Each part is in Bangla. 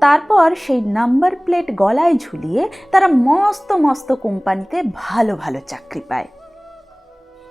তারপর সেই নাম্বার প্লেট গলায় ঝুলিয়ে তারা মস্ত মস্ত কোম্পানিতে ভালো ভালো চাকরি পায়।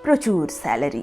প্রচুর স্যালারি,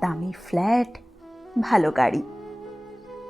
দামি ফ্ল্যাট, ভালো গাড়ি।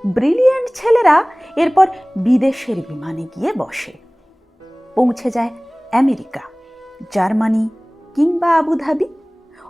ব্রিলিয়ান্ট ছেলেরা এরপর বিদেশের বিমানে গিয়ে বসে। পৌঁছে যায় আমেরিকা, জার্মানি কিংবা আবুধাবি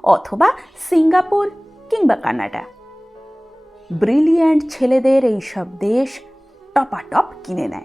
অথবা সিঙ্গাপুর কিংবা কানাডা। ব্রিলিয়ান্ট ছেলেদের এইসব দেশ টপাটপ কিনে নেয়।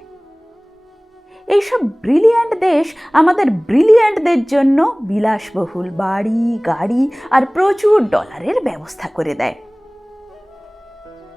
এইসব ব্রিলিয়ান্ট দেশ আমাদের ব্রিলিয়ান্টদের জন্য বিলাসবহুল বাড়ি, গাড়ি আর প্রচুর ডলারের ব্যবস্থা করে দেয়।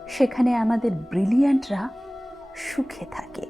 সেখানে আমাদের ব্রিলিয়ান্টরা সুখে থাকে।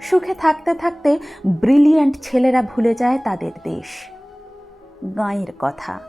সুখে থাকতে থাকতে ব্রিলিয়ান্ট ছেলেরা ভুলে যায় তাদের দেশ। গাঁয়ের কথা,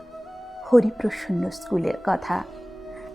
হরিপ্রসন্ন স্কুলের কথা।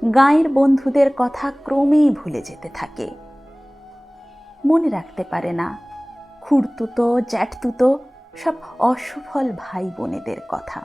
গাঁয়ের বন্ধুদের কথা ক্রমেই ভুলে যেতে থাকে। মনে রাখতে পারে না, খুঁড়তুতো, জ্যাঠতুতো সব অসফল ভাই বোনেদের কথা।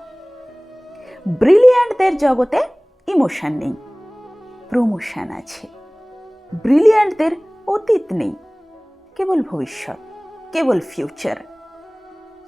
ব্রিলিয়ান্টদের জগতে ইমোশন নেই, প্রমোশন আছে। ব্রিলিয়ান্টদের অতীত নেই, কেবল ভবিষ্যৎ, কেবল ফিউচার।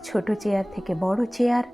ছোট চেয়ার থেকে বড় চেয়ার,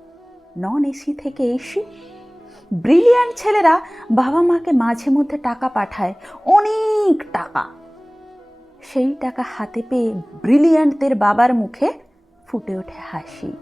নন এসি থেকে এসি ব্রিলিয়ান্ট ছেলেরা বাবা মাকে মাঝে মধ্যে টাকা পাঠায়, অনেক টাকা। সেই টাকা হাতে পেয়ে ব্রিলিয়ান্টদের বাবার মুখে ফুটে ওঠে হাসি।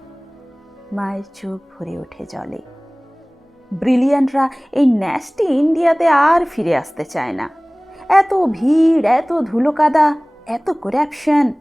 মায়ের চোখ ভরে ওঠে জলে। ব্রিলিয়ান্টরা এই ন্যাস্টি ইন্ডিয়াতে আর ফিরে আসতে চায় না। এত ভিড়, এত ধুলোকাদা, এত করাপশন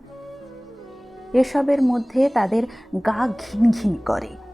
এসবের মধ্যে তাদের গা ঘিন ঘিন করে।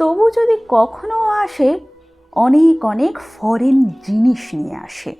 তবু যদি কখনো আসে, অনেক অনেক ফরেন জিনিস নিয়ে আসে।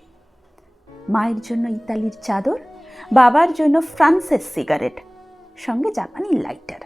মায়ের জন্য ইতালির চাদর, বাবার জন্য ফ্রান্সের সিগারেট, সঙ্গে জাপানি লাইটার।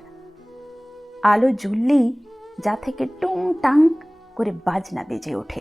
আলো জ্বললেই যা থেকে টুং টাং করে বাজনা বেজে ওঠে।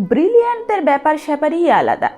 ব্রিলিয়ান্টদের ব্যাপার স্যাপারই আলাদা।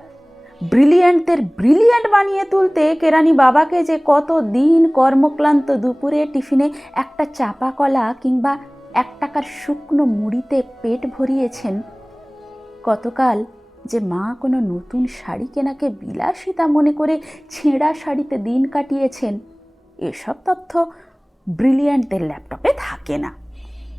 ব্রিলিয়ান্টদের ব্রিলিয়ান্ট বানিয়ে তুলতে কেরানি বাবাকে যে কত দিন কর্মক্লান্ত দুপুরে টিফিনে একটা চাপা কলা কিংবা এক টাকার শুকনো মুড়িতে পেট ভরিয়েছেন, কতকাল যে মা কোনো নতুন শাড়ি কেনাকে বিলাসিতা মনে করে ছেঁড়া শাড়িতে দিন কাটিয়েছেন, এসব তথ্য ব্রিলিয়ান্টদের ল্যাপটপে থাকে না।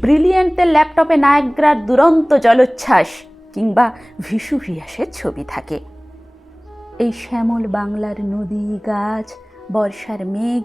ব্রিলিয়ান্টদের ল্যাপটপে নায়গ্রার দুরন্ত জলোচ্ছ্বাস কিংবা ভিসুভিয়াসের ছবি থাকে। এই শ্যামল বাংলার নদী, গাছ, বর্ষার মেঘ,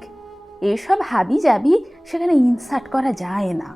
এসব হাবি যাবি সেখানে ইনসার্ট করা যায় না।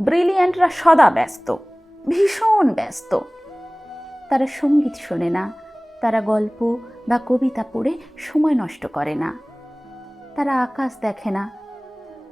ব্রিলিয়ান্টরা সদা ব্যস্ত, ভীষণ ব্যস্ত। তারা সংগীত শোনে না, তারা গল্প বা কবিতা পড়ে সময় নষ্ট করে না। তারা আকাশ দেখে না,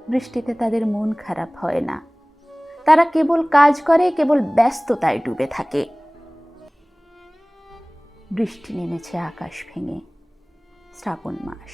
বৃষ্টিতে তাদের মন খারাপ হয় না। তারা কেবল কাজ করে, কেবল ব্যস্ততায় ডুবে থাকে। বৃষ্টি নেমেছে আকাশ ভেঙে, শ্রাবণ মাস।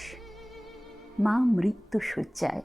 মা মৃত্যু শয্যায়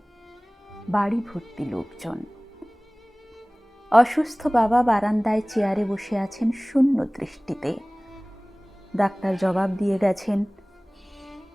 বাড়ি ভর্তি লোকজন। অসুস্থ বাবা বারান্দায় চেয়ারে বসে আছেন শূন্য দৃষ্টিতে। ডাক্তার জবাব দিয়ে গেছেন,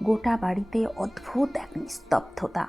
গোটা বাড়িতে অদ্ভুত এক নিস্তব্ধতা।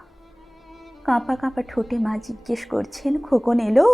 কাঁপা কাঁপা ঠোঁটে মা জিজ্ঞেস করছেন, খোকন এলো?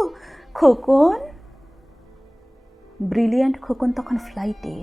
খোকন? ব্রিলিয়ান্ট খোকন তখন ফ্লাইটে।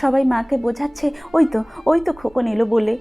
সবাই মাকে বোঝাচ্ছে, ওই তো ওই তো খোকন এলো বলে।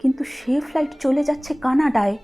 কিন্তু সে ফ্লাইট চলে যাচ্ছে কানাডায়।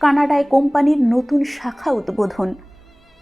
কানাডায় কোম্পানির নতুন শাখা উদ্বোধন।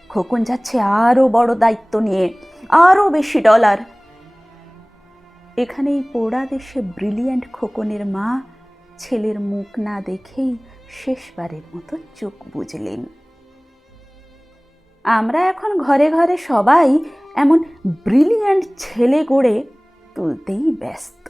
খোকন যাচ্ছে আরও বড় দায়িত্ব নিয়ে, আরও বেশি ডলার। এখানেই পোড়া দেশে ব্রিলিয়ান্ট খোকনের মা ছেলের মুখ না দেখেই শেষবারের মতো চোখ বুঝলেন আমরা এখন ঘরে ঘরে সবাই এমন ব্রিলিয়ান্ট ছেলে গড়ে তুলতেই ব্যস্ত।